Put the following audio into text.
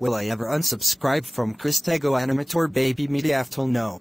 Will I ever unsubscribe from Christego Animator Baby Media? After No.